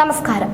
നമസ്കാരം.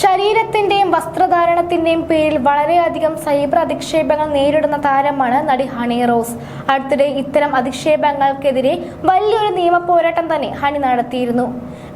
ശരീരത്തിന്റെയും വസ്ത്രധാരണത്തിന്റെയും പേരിൽ വളരെയധികം സൈബർ അധിക്ഷേപങ്ങൾ നേരിടുന്ന താരമാണ് നടി ഹണി റോസ്. അടുത്തിടെ ഇത്തരം അധിക്ഷേപങ്ങൾക്കെതിരെ വലിയൊരു നിയമ പോരാട്ടം തന്നെ ഹണി നടത്തിയിരുന്നു.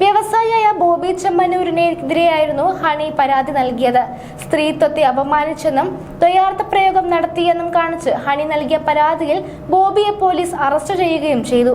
വ്യവസായിയായ ബോബി ചെമ്മന്നൂരിനെതിരെയായിരുന്നു ഹണി പരാതി നൽകിയത്. സ്ത്രീത്വത്തെ അപമാനിച്ചെന്നും ദ്വയാർത്ഥ പ്രയോഗം നടത്തിയെന്നും കാണിച്ച് ഹണി നൽകിയ പരാതിയിൽ ബോബിയെ പോലീസ് അറസ്റ്റ് ചെയ്യുകയും ചെയ്തു.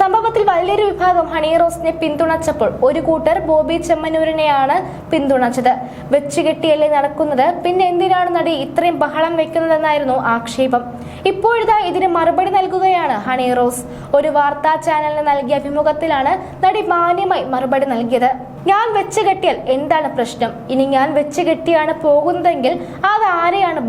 സംഭവത്തിൽ വലിയൊരു വിഭാഗം ഹണി റോസിനെ പിന്തുണച്ചപ്പോൾ ഒരു കൂട്ടർ ബോബി ചെമ്മന്നൂരിനെയാണ് പിന്തുണച്ചത്. വെച്ചുകെട്ടിയല്ലേ നടക്കുന്നത് പിന്നെ എന്തിനാണ് നടി ഇത്രയും ബഹളം വെക്കുന്നതെന്നായിരുന്നു ആക്ഷേപം. ഇപ്പോഴിതാ ഇതിന് മറുപടി നൽകുകയാണ് ഹണി റോസ്. ഒരു വാർത്താ ചാനലിന് നൽകിയ അഭിമുഖത്തിലാണ് നടി മാന്യമായി മറുപടി നൽകിയത് ഞാൻ വെച്ച് കെട്ടിയാൽ എന്താണ് പ്രശ്നം? ഇനി ഞാൻ വെച്ച് കെട്ടിയാണ് പോകുന്നതെങ്കിൽ അത് ആരെയാണ്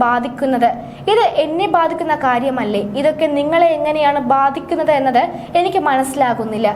ബാധിക്കുന്നത്? ഇത് എന്നെ ബാധിക്കുന്ന കാര്യമല്ലേ? ഇതൊക്കെ നിങ്ങളെ എങ്ങനെയാണ് ബാധിക്കുന്നത് എന്നത് എനിക്ക് മനസ്സിലാകുന്നില്ല.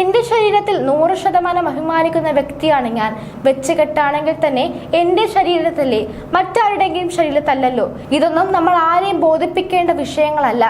എന്റെ ശരീരത്തിൽ നൂറ് ശതമാനം അഭിമാനിക്കുന്ന വ്യക്തിയാണ് ഞാൻ. വെച്ച് കെട്ടാണെങ്കിൽ തന്നെ എന്റെ ശരീരത്തിലെ മറ്റാരുടെയെങ്കിലും ശരീരത്തല്ലല്ലോ. ഇതൊന്നും നമ്മൾ ആരെയും ബോധിപ്പിക്കേണ്ട വിഷയങ്ങളല്ല.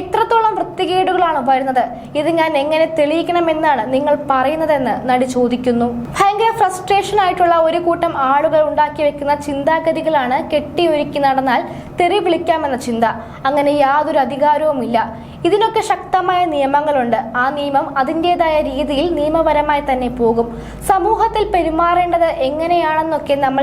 എത്രത്തോളം വൃത്തികേടുകളാണ് വരുന്നത്? ഇത് ഞാൻ എങ്ങനെ തെളിയിക്കണമെന്നാണ് നിങ്ങൾ പറയുന്നതെന്ന് നടി ചോദിക്കുന്നു. ഭയങ്കര ഫ്രസ്ട്രേഷൻ ആയിട്ടുള്ള ഒരു കൂട്ടം ആളുകൾ ഉണ്ടാക്കി വെക്കുന്ന ചിന്താഗതികളാണ് കെട്ടിയൊരുക്കി നടന്നാൽ തെറി വിളിക്കാമെന്ന ചിന്ത. അങ്ങനെ യാതൊരു അധികാരവുമില്ല. ഇതിനൊക്കെ ശക്തമായ നിയമങ്ങളുണ്ട്. ആ നിയമം അതിന്റെതായ രീതിയിൽ നിയമപരമായി തന്നെ പോകും. സമൂഹത്തിൽ പെരുമാറേണ്ടത് എങ്ങനെയാണെന്നൊക്കെ നമ്മൾ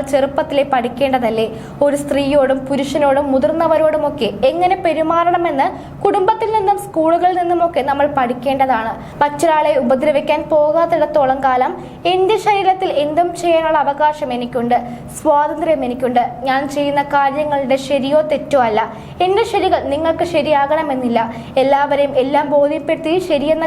ചെറുപ്പത്തിലെ പഠിക്കേണ്ടതല്ലേ? ഒരു സ്ത്രീയോടും പുരുഷനോടും മുതിർന്നവരോടും ഒക്കെ എങ്ങനെ പെരുമാറണമെന്ന് കുടുംബത്തിൽ നിന്നും സ്കൂളുകളിൽ നിന്നുമൊക്കെ നമ്മൾ പഠിക്കേണ്ടതാണ്. മറ്റൊരാളെ ഉപദ്രവിക്കാൻ പോകാത്തിടത്തോളം കാലം എന്റെ ശരീരത്തിൽ എന്തും ചെയ്യാനുള്ള അവകാശം എനിക്കുണ്ട്. സ്വാതന്ത്ര്യം എനിക്കുണ്ട്. ഞാൻ ചെയ്യുന്ന കാര്യങ്ങളുടെ ശരിയോ തെറ്റോ അല്ല. എന്റെ ശരികൾ നിങ്ങൾക്ക് ശരിയാകണമെന്നില്ല. എല്ലാവരെയും എല്ലാം ബോധ്യപ്പെടുത്തി ശരിയെന്ന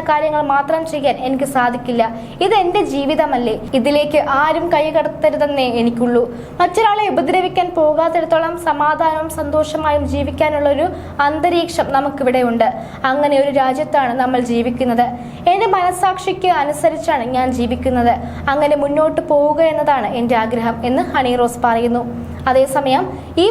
കാര്യങ്ങൾ മാത്രം ചെയ്യാൻ എനിക്ക് സാധിക്കില്ല. ഇത് എന്റെ ജീവിതമല്ലേ? ഇതിലേക്ക് ആരും കൈ കടത്തരുതെന്നേ എനിക്കുള്ളൂ. മറ്റൊരാളെ ഉപദ്രവിക്കാൻ പോകാത്തിടത്തോളം സമാധാനവും സന്തോഷമായും ജീവിക്കാനുള്ള ഒരു അന്തരീക്ഷം നമുക്കിവിടെ ഉണ്ട്. അങ്ങനെ ഒരു രാജ്യത്താണ് നമ്മൾ ജീവിക്കുന്നത്. എന്റെ മനസാക്ഷിക്ക് അനുസരിച്ചാണ് ഞാൻ ജീവിക്കുന്നത്. അങ്ങനെ മുന്നോട്ട് പോവുക എന്നതാണ് എന്റെ ആഗ്രഹം എന്ന് ഹണി റോസ് പറയുന്നു. അതേസമയം ഈ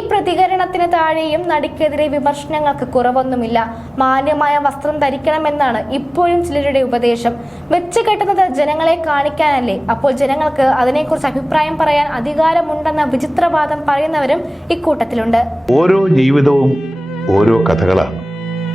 പ്രതികരണത്തിന് താഴെയും നടിക്കെതിരെ വിമർശനങ്ങൾക്ക് കുറവൊന്നുമില്ല. മാന്യമായ വസ്ത്രം ധരിക്കണമെന്നാണ് ഇപ്പോഴും ചിലരുടെ ഉപദേശം. വെച്ച് കെട്ടുന്നത് ജനങ്ങളെ കാണിക്കാനല്ലേ? അപ്പോൾ ജനങ്ങൾക്ക് അതിനെക്കുറിച്ച് അഭിപ്രായം പറയാൻ അധികാരമുണ്ടെന്ന വിചിത്രവാദം പറയുന്നവരും ഇക്കൂട്ടത്തിലുണ്ട്. ഓരോ ജീവിതവും ഓരോ കഥകളാണ്.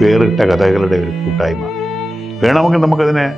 വേറിട്ട കഥകളുടെ ഒരു കൂട്ടായ്മ. വേണമെങ്കിൽ നമുക്കതിനെ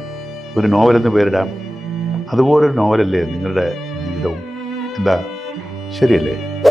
ഒരു നോവലെന്ന് പേരിടാം. അതുപോലൊരു നോവലല്ലേ നിങ്ങളുടെ ജീവിതവും? എന്താ? ശരിയല്ലേ?